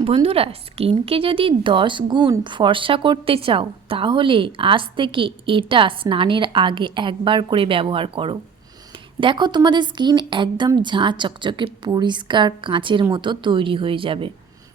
বন্ধুরা, স্কিনকে যদি দশ গুণ ফর্সা করতে চাও, তাহলে আজ থেকে এটা স্নানের আগে একবার করে ব্যবহার করো। দেখো, তোমাদের স্কিন একদম ঝাঁ চকচকে পরিষ্কার কাঁচের মতো তৈরি হয়ে যাবে।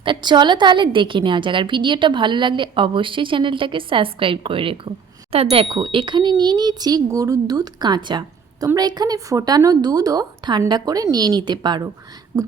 তা চলো তাহলে দেখে নেওয়া যাক, আর ভিডিওটা ভালো লাগলে অবশ্যই চ্যানেলটাকে সাবস্ক্রাইব করে রেখো। তা দেখো, এখানে নিয়ে নিয়েছি গরুর দুধ কাঁচা। তোমরা এখানে ফোটানো দুধও ঠান্ডা করে নিয়ে নিতে পারো।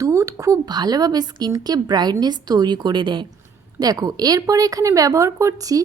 দুধ খুব ভালোভাবে স্কিনকে ব্রাইটনেস তৈরি করে দেয়। দেখো, এরপর এখানে ব্যবহার করছি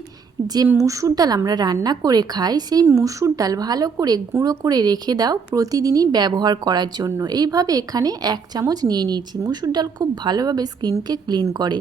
যে মুসুর ডাল আমরা রান্না করে খাই, সেই মুসুর ডাল ভালো করে গুঁড়ো করে রেখে দাও প্রতিদিনই ব্যবহার করার জন্য। এইভাবে এখানে এক চামচ নিয়ে নিয়েছি। মুসুর ডাল খুব ভালোভাবে স্কিনকে ক্লিন করে।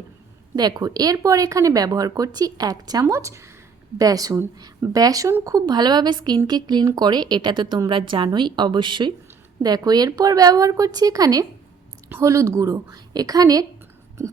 দেখো, এরপর এখানে ব্যবহার করছি এক চামচ বেসন। বেসন খুব ভালোভাবে স্কিনকে ক্লিন করে, এটা তো তোমরা জানোই অবশ্যই। দেখো, এরপর ব্যবহার করছি এখানে হলুদ গুঁড়ো। এখানে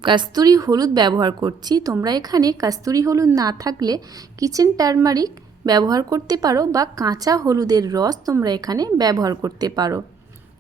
কাস্তুরি হলুদ ব্যবহার করছি। তোমরা এখানে কাস্তুরি হলুদ না থাকলে কিচেন টারমারিক ব্যবহার করতে পারো বা কাঁচা হলুদের রস তোমরা এখানে ব্যবহার করতে পারো।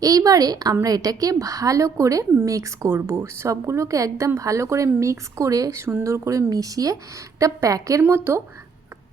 এইবারে আমরা এটাকে ভালো করে মিক্স করব। সবগুলোকে একদম ভালো করে মিক্স করে সুন্দর করে মিশিয়ে একটা প্যাকের মতো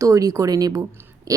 তৈরি করে নেব।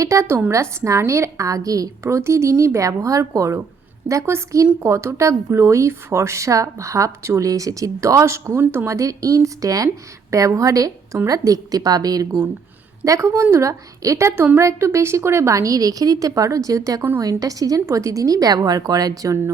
এটা তোমরা স্নানের আগে প্রতিদিনই ব্যবহার করো। দেখো স্কিন কতটা গ্লোই, ফর্সা ভাব চলে এসেছে। দশ গুণ তোমাদের ইনস্ট্যান্ট ব্যবহারে তোমরা দেখতে পাবে এর গুণ। দেখো বন্ধুরা, এটা তোমরা একটু বেশি করে বানিয়ে রেখে দিতে পারো, যেহেতু এখন উইন্টার সিজন প্রতিদিনই ব্যবহার করার জন্য।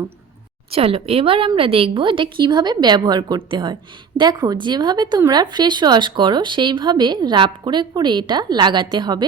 চলো, এবার আমরা দেখব এটা কীভাবে ব্যবহার করতে হয়। দেখো, যেভাবে তোমরা ফ্রেশ ওয়াশ করো, সেইভাবে রাব করে করে এটা লাগাতে হবে।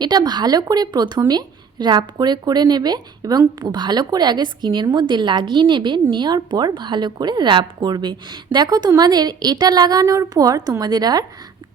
এটা ভালো করে প্রথমে রাব করে করে নেবে এবং ভালো করে আগে স্কিনের মধ্যে লাগিয়ে নেবে, নেওয়ার পর ভালো করে রাব করবে। দেখো, তোমাদের এটা লাগানোর পর তোমাদের আর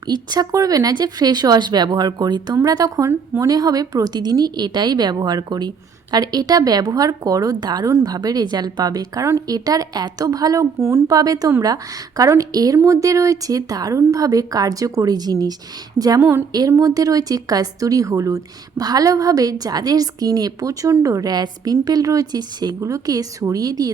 ইচ্ছা করবে না যে ফ্রেশ ওয়াশ ব্যবহার করি। তোমরা তখন মনে হবে প্রতিদিনই এটাই ব্যবহার করি। আর এটা ব্যবহার করো, দারুণভাবে রেজাল্ট পাবে। কারণ এটার এত ভালো গুণ পাবে তোমরা, কারণ এর মধ্যে রয়েছে দারুণভাবে কার্যকরী জিনিস। যেমন, এর মধ্যে রয়েছে কাস্তুরি হলুদ। ভালোভাবে যাদের স্কিনে প্রচণ্ড র্যাশ, পিম্পল রয়েছে, সেগুলোকে সরিয়ে দিয়ে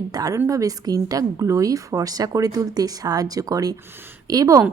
দারুণভাবে স্কিনটা গ্লোই ফর্সা করে তুলতে সাহায্য করে। এবং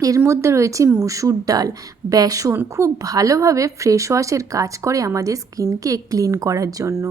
এর মধ্যে রয়েছে মুসুর ডাল, বেসন, খুব ভালোভাবে ফ্রেশ ওয়াশের কাজ করে আমাদের স্কিনকে ক্লিন করার জন্য।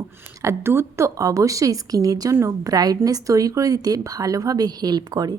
আর দুধ তো অবশ্যই স্কিনের জন্য ব্রাইটনেস তৈরি করে দিতে ভালোভাবে হেল্প করে।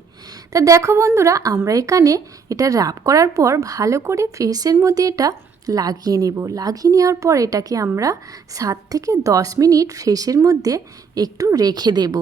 তা দেখো বন্ধুরা, আমরা এখানে এটা রাব করার পর ভালো করে ফেসের মধ্যে এটা লাগিয়ে নেব। লাগিয়ে নেওয়ার পর এটাকে আমরা সাত থেকে দশ মিনিট ফেসের মধ্যে একটু রেখে দেবো।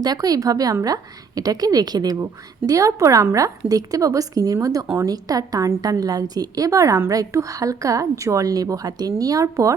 দেখো এইভাবে আমরা এটাকে রেখে দেব। দেওয়ার পর আমরা দেখতে পাবো স্কিনের মধ্যে অনেকটা টান টান লাগছে। এবার আমরা একটু হালকা জল নেব হাতে। নেওয়ার পর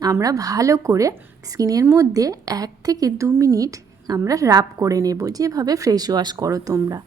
আমরা ভালো করে স্কিনের মধ্যে এক থেকে দু মিনিট আমরা রাব করে নেব। যেভাবে ফ্রেশ ওয়াশ করো তোমরা।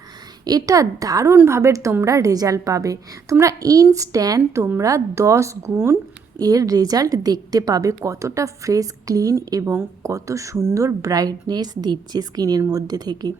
এটা দারুণভাবে তোমরা রেজাল্ট পাবে। তোমরা ইনস্ট্যান্ট তোমরা দশ গুণ এর রেজাল্ট দেখতে পাবে কতটা ফ্রেশ ক্লিন এবং কত সুন্দর ব্রাইটনেস দিচ্ছে স্কিনের মধ্যে থেকে।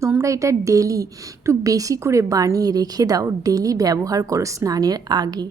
তোমরা এটা ডেলি একটু বেশি করে বানিয়ে রেখে দাও ডেলি ব্যবহার করো স্নানের আগে।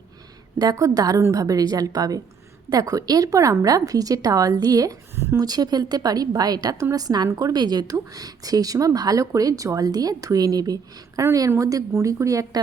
দেখো দারুণভাবে রেজাল্ট পাবে। দেখো, এরপর আমরা ভিজে টাওয়াল দিয়ে মুছে ফেলতে পারি বা এটা তোমরা স্নান করবে যেহেতু, সেই সময় ভালো করে জল দিয়ে ধুয়ে নেবে। কারণ এর মধ্যে গুঁড়ি গুঁড়ি একটা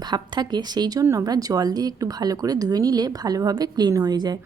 ভাব থাকে, সেই জন্য আমরা জল দিয়ে একটু ভালো করে ধুয়ে নিলে ভালোভাবে ক্লিন হয়ে যায়।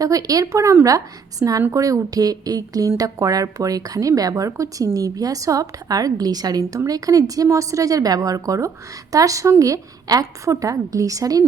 দেখো, এরপর আমরা স্নান করে উঠে এই ক্লিনটা করার পর এখানে ব্যবহার করছি নিভিয়া সফট আর গ্লিসারিন। তোমরা এখানে যে ময়শ্চারাইজার ব্যবহার করো, তার সঙ্গে এক ফোঁটা গ্লিসারিন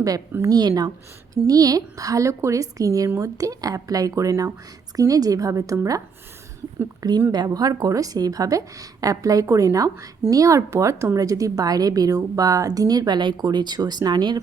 নিয়ে নাও। নিয়ে ভালো করে স্কিনের মধ্যে অ্যাপ্লাই করে নাও। স্কিনে যেভাবে তোমরা ক্রিম ব্যবহার করো, সেইভাবে অ্যাপ্লাই করে নাও। নেওয়ার পর তোমরা যদি বাইরে বেরো বা দিনের বেলায় করেছ স্নানের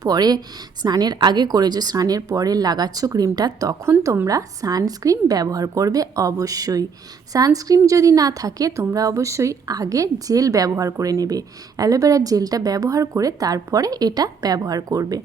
পরে স্নানের আগে করেছ, স্নানের পরে লাগাচ্ছ ক্রিমটা, তখন তোমরা সানস্ক্রিন ব্যবহার করবে অবশ্যই। সানস্ক্রিন যদি না থাকে, তোমরা অবশ্যই আগে জেল ব্যবহার করে নেবে। অ্যালোভেরার জেলটা ব্যবহার করে তারপরে এটা ব্যবহার করবে।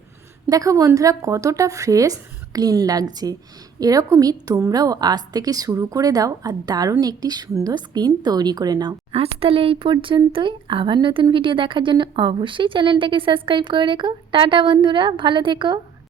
দেখো বন্ধুরা, কতটা ফ্রেশ ক্লিন লাগছে। এরকমই তোমরাও আজ থেকে শুরু করে দাও আর দারুণ একটি সুন্দর স্কিন তৈরি করে নাও। আজ তাহলে এই পর্যন্তই। আবার নতুন ভিডিও দেখার জন্য অবশ্যই চ্যানেলটাকে সাবস্ক্রাইব করে রেখো। টাটা বন্ধুরা, ভালো থেকো।